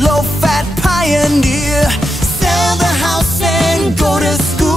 low fat pioneer. Sell the house and go to school.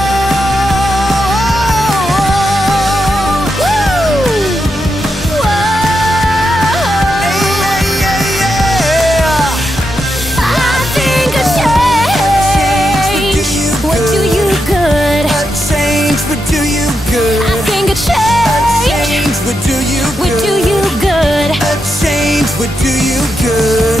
do you good. I think a change, a change would do you would good. do you good. A change would do you good.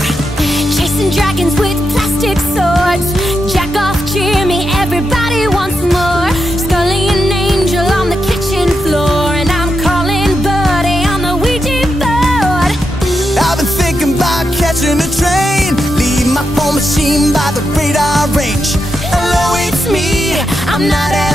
Chasing dragons with plastic swords, jack off, cheer me, everybody wants more. Scully and Angel on the kitchen floor, and I'm calling Buddy on the Ouija board. I've been thinking about catching a train, leave my phone machine by the radar range. Hello, it's me. I'm not.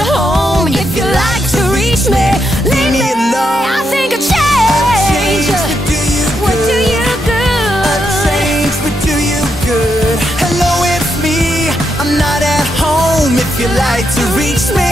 You like to reach me.